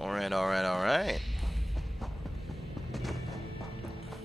Alright, alright, alright.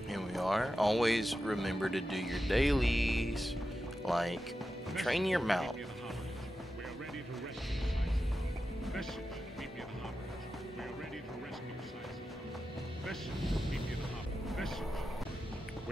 Here we are. Always remember to do your dailies. Like, train your mount. We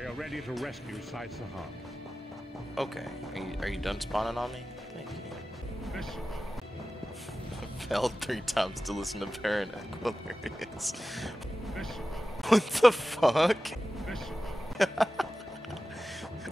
are ready to rescue Sai Sahan. Okay. Are you, are you done spawning on me? Thank you. Message. Failed three times to listen to Varen Aquilarios. What the fuck?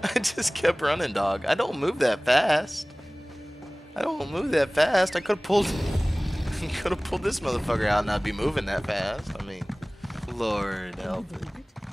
I just kept running, dog. I don't move that fast. I don't move that fast. I could have pulled, could have pulled this motherfucker out and not be moving that fast. I mean, Lord help it.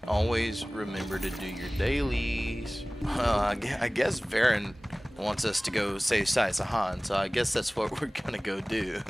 Always remember to do your dailies. I I guess Varen wants us to go save Sai Sahan, so I guess that's what we're gonna go do.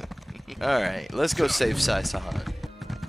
Alright, let's go save Sai Sahan.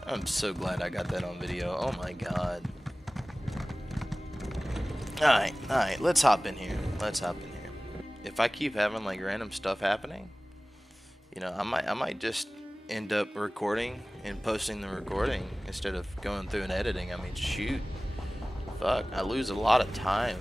I'm so glad I got that on video. Oh my god. Alright, alright, let's hop in here. Let's hop in here. If I keep having like random stuff happening, you know, I might I might just end up recording and posting the recording instead of going through and editing. I mean shoot. Fuck, I lose a lot of time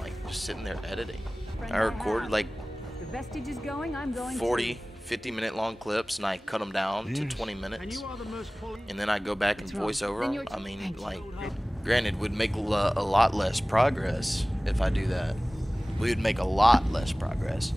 like just sitting there editing. I recorded like The vestige is going, I'm going 40, 50 minute long clips and I cut them down to 20 minutes. And then I go back and voice over them. I mean, like, granted, would make lo- a lot less progress if I do that. We would make a lot less progress,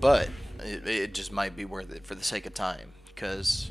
but it, it just might be worth it for the sake of time. Because,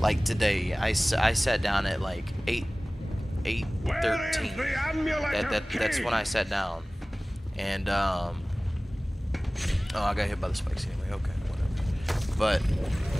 like today, I, I sat down at like eight eight thirteen. That, that that's when I sat down, and um. Oh, I got hit by the spikes anyway. Okay, whatever. But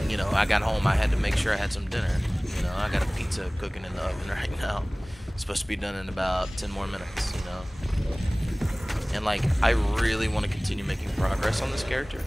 you know, I got home. I had to make sure I had some dinner. You know, I got a pizza cooking in the oven right now. It's supposed to be done in about 10 more minutes. You know, and like I really want to continue making progress on this character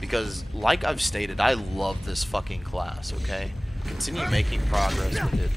because, like I've stated, I love this fucking class. Okay, continue making progress with it.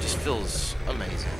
Just feels amazing.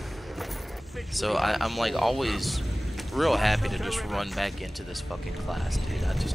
So I, I'm like always real happy to just run back into this fucking class, dude. I just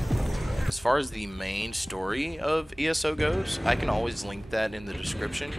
as far as the main story of ESO goes, I can always link that in the description,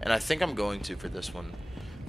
and I think I'm going to for this one.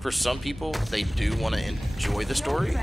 For some people, they do want to enjoy the story,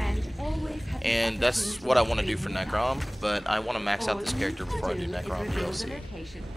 and that's what I want to do for Necrom, but I want to max out this character before I do Necrom DLC.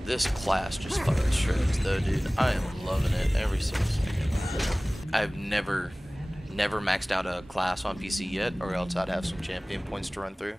This class just fucking shreds though, dude. I am loving it every single second. I've never, never maxed out a class on PC yet, or else I'd have some champion points to run through.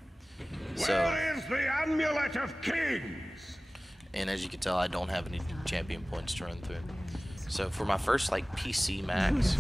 So, Where is the amulet of kings? and as you can tell, I don't have any champion points to run through. So for my first like PC max,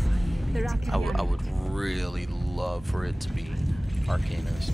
They're I would- I would really love for it to be Arcanist,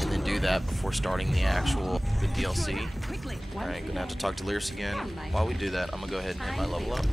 and then do that before starting the actual the DLC. Quickly. Alright, gonna have to talk to Lyris again. While we do that, I'm gonna go ahead and hit my level up.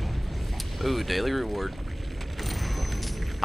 Ooh, daily reward.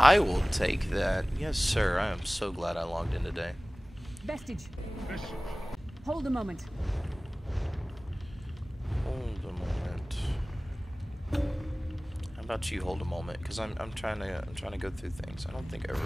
I will take that. Yes, sir. I am so glad I logged in today. Vestige. Message. Hold a moment. Hold a moment. How about you hold a moment? Because I'm, I'm trying to I'm trying to go through things. I don't think I ever.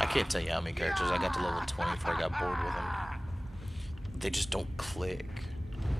I can't tell you how many characters I got to level 20 before I got bored with them. They just don't click.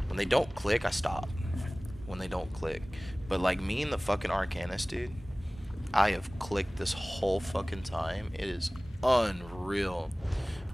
When they don't click, I stop. When they don't click. But like me and the fucking Arcanist, dude, I have clicked this whole fucking time. It is unreal.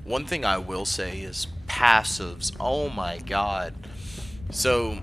One thing I will say is passives. Oh my god. So,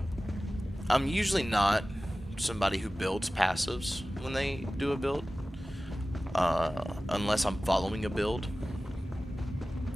I'm usually not somebody who builds passives when they do a build, uh, unless I'm following a build.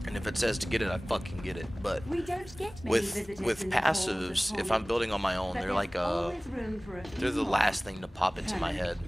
And if it says to get it, I fucking get it. But We don't get many with with passives, if I'm building on my own, they're like uh, always room for a they're the last thing to pop into my head.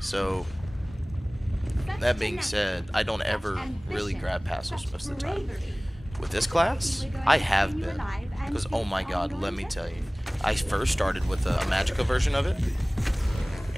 So that being said, I don't ever really grab passives most of the time. With this class, I have been. Because, oh my god, let me tell you. I first started with a, a Magica version of it.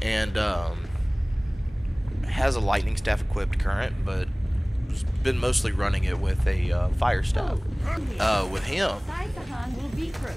And, um, has a lightning staff equipped current, but been mostly running it with a uh, fire staff. Uh, with him, Sai Sahan will be through.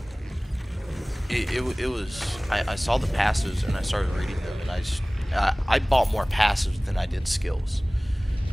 it, it, it was I, I saw the passives and I started reading them and I just I, I bought more passives than I did skills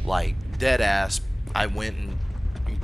like dead ass I went and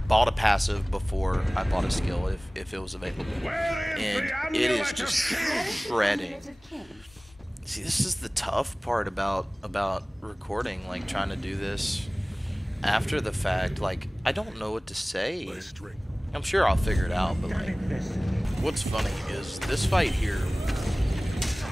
bought a passive before I bought a skill if, if it was available. And it is just shredding. See, this is the tough part about about recording, like trying to do this after the fact. Like, I don't know what to say. I'm sure I'll figure it out, but like, what's funny is this fight here.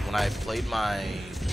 When I played my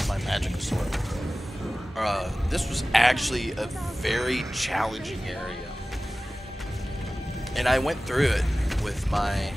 my magic sword, uh, this was actually a very challenging area, and I went through it with my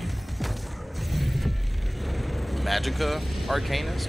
Magica Arcanist,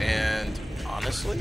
and honestly,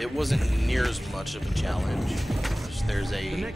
it wasn't near as much of a challenge. There's a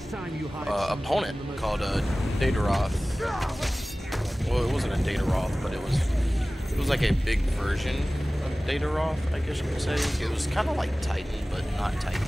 uh, opponent called a Daedroth. Well, it wasn't a Daedroth, but it was it was like a big version of Daedroth, I guess you could say. It was kind of like Titan, but not Titan.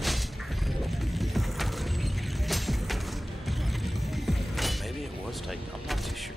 Maybe it was Titan. I'm not too sure.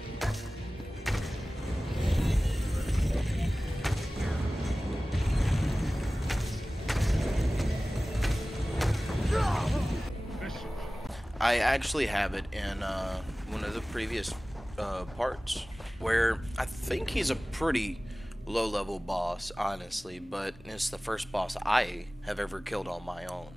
I actually have it in uh, one of the previous uh, parts where I think he's a pretty low level boss, honestly, but it's the first boss I have ever killed on my own.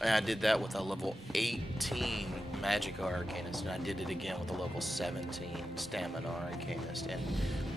And I did that with a level 18 Magic Arcanist, and I did it again with a level 17 Stamina Arcanist. And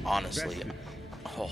honestly, oh,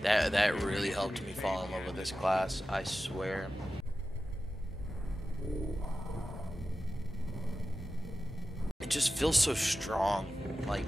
that, that really helped me fall in love with this class, I swear. It just feels so strong. Like,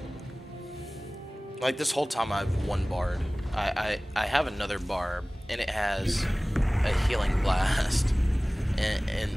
like this whole time I've one bard. I, I, I have another barb, and it has a healing blast, and, and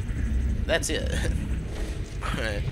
that's it.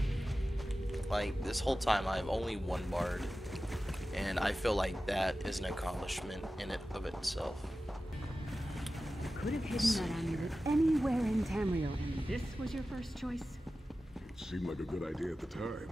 like this whole time I've only one bard, and I feel like that is an accomplishment in it of itself. Could have hidden that amulet anywhere in Tamriel, and this was your first choice? Seemed like a good idea at the time.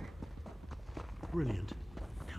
Brilliant.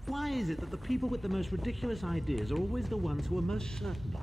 Why is it that the people with the most ridiculous ideas are always the ones who are most certain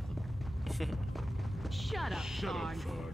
of them? Shut up, Shut up, Tharn.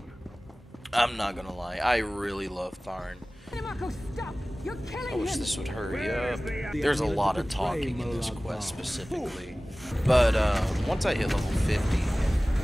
I'm not gonna lie, I really love Tharn. Marco, stop! You're killing I wish him! this would hurry up. There's a lot of talking in this quest specifically. But uh, once I hit level 50,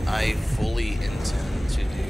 I fully intend to do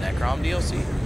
Necrom DLC.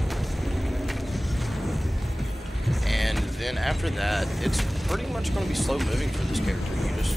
And then after that, it's pretty much going to be slow moving for this character. You're just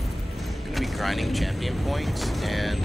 going to be grinding champion points, and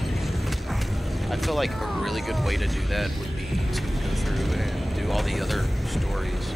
I feel like a really good way to do that would be to go through and do all the other stories,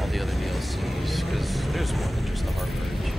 all the other DLCs, because there's more than just the Harborage.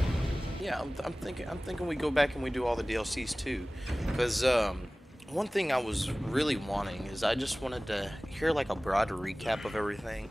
Yeah, I'm, I'm thinking I'm thinking we go back and we do all the DLCs too, because um, one thing I was really wanting is I just wanted to hear like a broad recap of everything.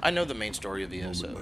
I know the main story of ESO.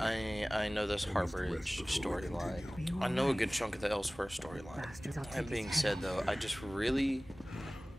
I I know this Harborage storyline. I know a good chunk of the Elsweyr storyline. That being said, though, I just really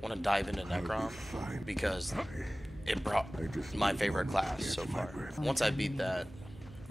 want to dive into Necrom because it brought my favorite class so far. Once I beat that,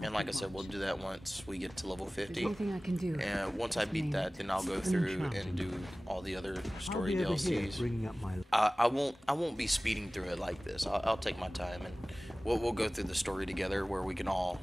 and like I said, we'll do that once we get to level 50. Anything I can do. And once I beat that, then I'll go through and do all the other story I'll be over here DLCs. up my I, I won't I won't be speeding through it like this. I'll, I'll take my time and we'll we'll go through the story together where we can all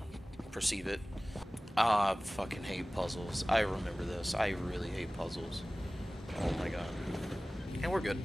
perceive it. Ah, I fucking hate puzzles. I remember this. I really hate puzzles. Oh my god. And we're good.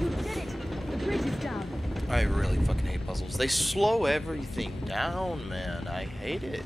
You did it! The bridge is down. I really fucking hate puzzles. They slow everything down, man. I hate it.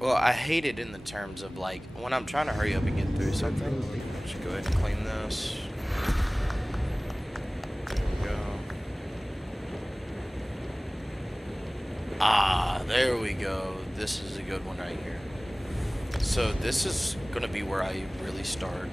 Well, I hate it in the terms of like when I'm trying to hurry up and get through something. Should go ahead and clean this. There we go. Ah, there we go. This is a good one right here. So this is gonna be where I really start.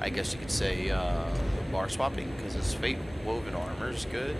I guess you could say uh, bar swapping because his fate woven armor is good,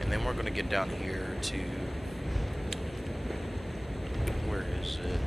and then we're gonna get down here to where is it?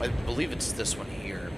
I believe it's this one here.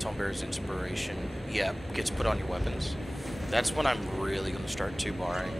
Tome-Bearer's inspiration. Yeah, gets put on your weapons. That's when I'm really gonna start two barring.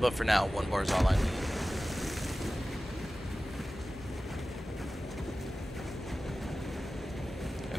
But for now, one bar is all I need.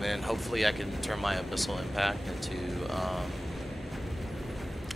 And then hopefully I can turn my Abyssal Impact into um,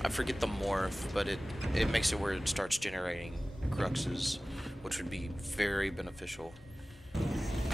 I forget the morph, but it it makes it where it starts generating cruxes, which would be very beneficial.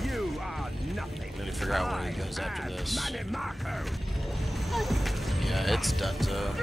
You are nothing. Need to figure out where he goes after this. Yeah, it's done so.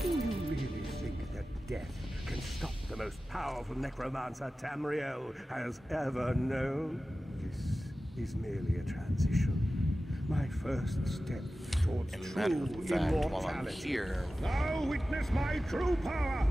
Do you really think that death can stop the most powerful necromancer Tamriel has ever known? This is merely a transition. My first step towards And true of fact, while I'm immortality. here, Now witness my true power.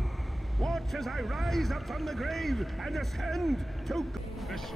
Watch as I rise up from the grave and ascend to. Message.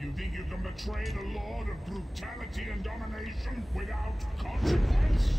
You think you can betray the Lord of brutality and domination without consequence?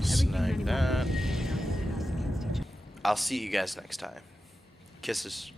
Snag that. does pit us against each other. I'll see you guys next time. Kisses.